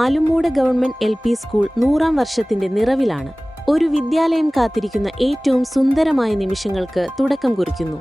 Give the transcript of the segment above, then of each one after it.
Alummoodu government L P school നൂറാം വർഷത്തിന്റെ നിറവിലാണ്. ഒരു വിദ്യാലയം കാത്തിരിക്കുന്ന ഏറ്റവും സുന്ദരമായ നിമിഷങ്ങൾക്ക് തുടക്കം കുറിക്കുന്നു.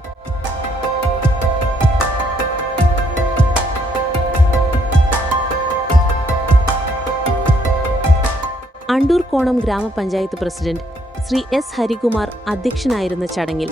അണ്ടൂർകോണം ഗ്രാമപഞ്ചായത്ത് പ്രസിഡന്റ് ശ്രീ എസ് ഹരികുമാർ അധ്യക്ഷനായിരുന്ന ചടങ്ങിൽ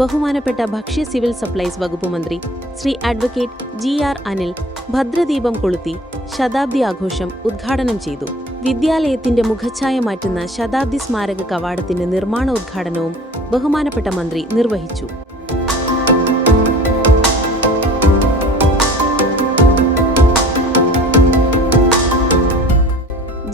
ബഹുമാനപ്പെട്ട ഭക്ഷ്യ സിവിൽ സപ്ലൈസ് വകുപ്പ് മന്ത്രി Shri advocate G R Anil ഭദ്രദീപം കൊളുത്തി ശതാബ്ദി ആഘോഷം ഉദ്ഘാടനം ചെയ്തു. വിദ്യാലയത്തിന്റെ മുഖഛായ മാറ്റുന്ന ശതാബ്ദി സ്മാരക കവാടത്തിന്റെ നിർമ്മാണ ഉദ്ഘാടനവും ബഹുമാനപ്പെട്ട മന്ത്രി നിർവഹിച്ചു.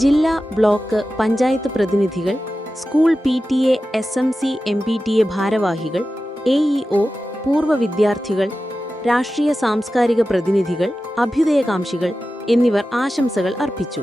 ജില്ലാ ബ്ലോക്ക് പഞ്ചായത്ത് പ്രതിനിധികൾ school P T A S M C M P T A ഭാരവാഹികൾ എ ഇ ഒ പൂർവ വിദ്യാർത്ഥികൾ രാഷ്ട്രീയ സാംസ്കാരിക പ്രതിനിധികൾ അഭ്യുദയകാംക്ഷികൾ എന്നിവർ ആശംസകൾ അർപ്പിച്ചു.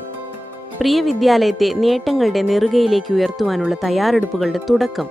പ്രിയ വിദ്യാലയത്തെ നേട്ടങ്ങളുടെ നെറുകയിലേക്ക് ഉയർത്തുവാനുള്ള തയ്യാറെടുപ്പുകളുടെ തുടക്കം.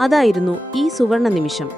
അതായിരുന്നു ഈ സുവർണ നിമിഷം.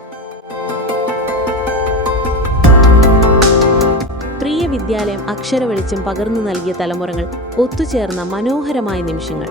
പ്രിയ വിദ്യാലയം അക്ഷരവെളിച്ചം പകർന്നു നൽകിയ തലമുറകൾ ഒത്തുചേർന്ന മനോഹരമായ നിമിഷങ്ങൾ.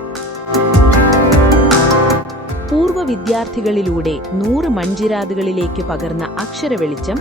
പൂർവ വിദ്യാർത്ഥികളിലൂടെ നൂറ് മൺചിരാതുകളിലേക്ക് പകർന്ന അക്ഷരവെളിച്ചം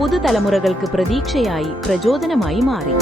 പുതുതലമുറകൾക്ക് പ്രതീക്ഷയായി പ്രചോദനമായി മാറി.